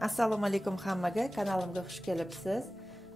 assalomu alaykum hammaga kanalimga xush kelibsiz.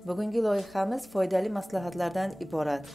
Bugungi loyihamiz foydali maslahatlardan iborat.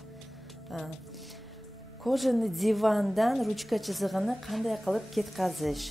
Kojani divandan ruchka chizig'ini qanday qilib ketkazish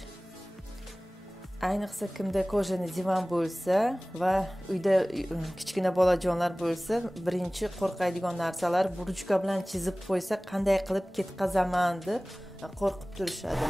ayniqsa kimda kojani divan bo'lsa va uyda e, kichkina bolajonlar bo'lsa birinchi qo'rqadigan narsalar bu ruchka bilan chizib qo'ysa qanday qilib ketkazaman deb e, qo'rqib turishadi.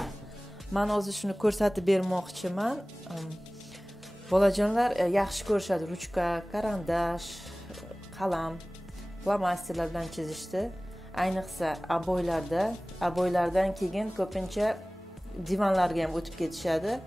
Man hozir shuni ko'rsatib bermoqchiman. Bolajonlar e, yaxshi ko'rishadi. Ruchka karandash qalam flomasterlar bilan chizishni ayniqsa aboylarda aboylardan keyin ko'pincha divanlarga ham o'tib ketishadi.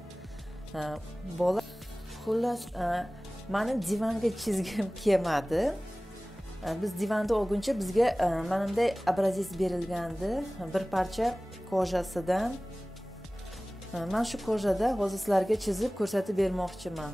Bola xullas e, mani divanga chizgim kelmadi. E, biz divanda olguncha bizga mana bunday образец berilgandi. Bir parcha kojasidan Э, mana shu kojada hozir sizlarga chizib ko'rsatib bermoqchiman.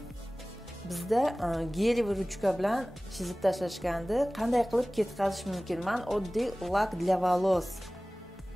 Bizda e, geliy ruchka bilan chizib tashlashgandi. Qanday qilib ketkazish mumkin? Man oddiy lak для волос.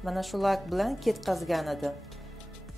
Mana shu lak bilan ketkazgan edim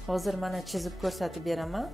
hozir mana chizib ko'rsatib beraman.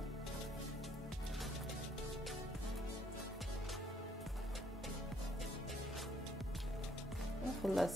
Xullas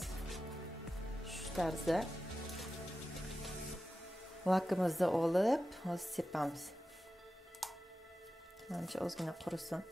shu tarzda. Lakimizni olib hozir sepamiz manimcha ozgina qurisin.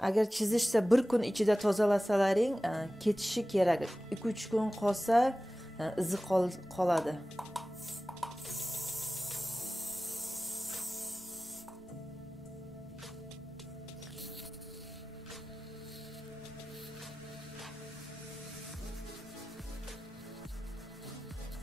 Agar chizishsa bir kun ichida tozalasalaring e, ketishi kerak. Ikki uch kun qolsa e, izi qoladi.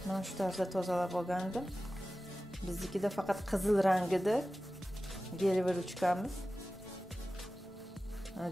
Mana shu tarzda tozalab olgan edim biznikida faqat qizil rangida gel ruchkamiz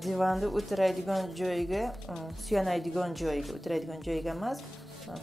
divanda o'tiradigan joyiga e, suyanadigan joyiga o'tiradigan joyiga emas e,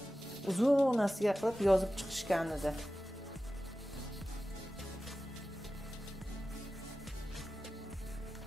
uzunasiga qilib yozib chiqishgan edi.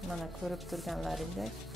Mana ko'rib turganlaringdek.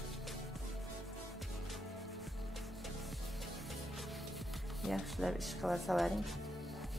Yaxshilab ish qilasalaring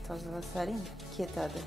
tozalasalaring ketadi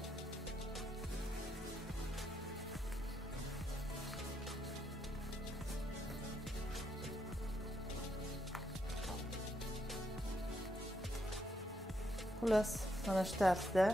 xullas mana shu tarzda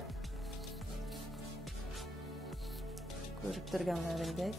ko'rib turganlaringdek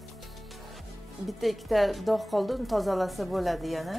bitta ikkita dog' qoldi uni tozalasa bo'ladi yana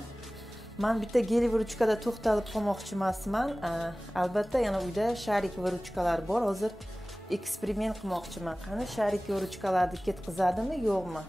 man bitta gel ruchkada to'xtalib qolmoqchi emasman albatta yana uyda sharik ruchkalar bor. Hozir eksperiment qilmoqchiman. Qani sharik ruchkalarni ketqizadimi? Yo'qmi?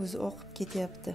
O'zi oqib ketyapti.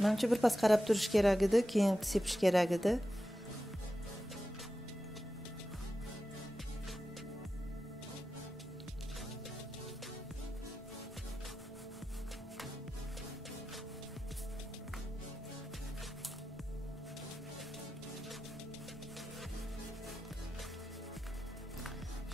Manimcha birpas qarab turish kerak edi keyin sepish kerak edi.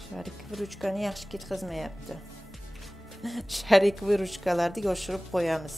Sharik ruchkani yaxshi ketkazmayapti sharik ruchkalarni yoshirib qo'yamiz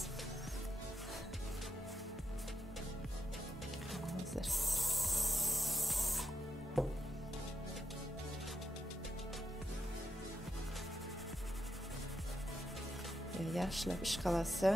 e, yaxshilab ishqalasa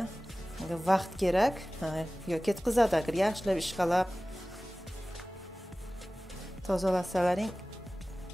vaqt kerak. Yo ketqizadi agar yaxshilab ishqalab tozalasalaring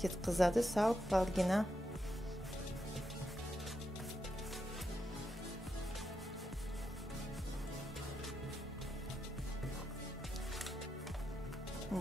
ketqizadi sal palgina.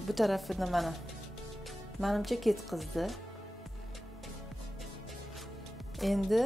bu tarafini mana manimcha ketqizdi endi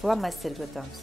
flomasterga o'tamiz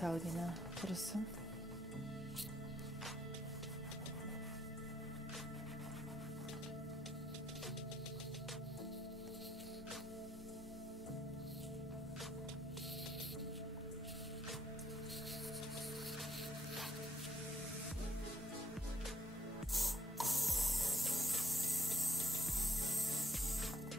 salgina tursin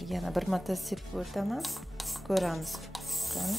hozir yana bir marta sepib o'taman ko'ramiz. Qani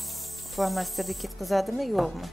flomasterni ketqizadimi yo'qmi?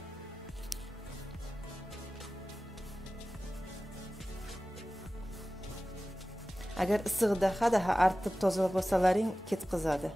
Agar issig'ida hadaha artib tozalab olsalaring ketqizadi.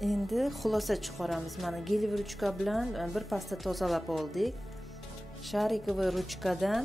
Endi xulosa chiqaramiz. Mana gel ruchka bilan bir pasta tozalab oldik. Sharikovый ruchkadan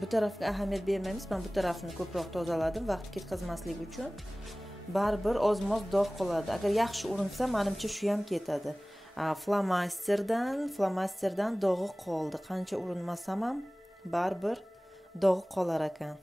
bu tarafga ahamiyat bermaymiz. Man bu tarafini ko'proq tozaladim vaqt ketkazmaslik uchun. Baribir oz moz dog' qoladi. Agar yaxshi urinsa manimcha shu ham ketadi. Flomasterdan flomasterdan dog'i qoldi. Qancha urinmasam ham baribir dog'i qolar ekan.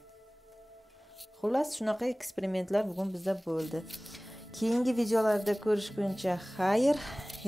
Xullas shunaqa eksperimentlar bugun bizda bo'ldi. Keyingi videolarda ko'rishguncha xayr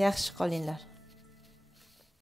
yaxshi qolinglar.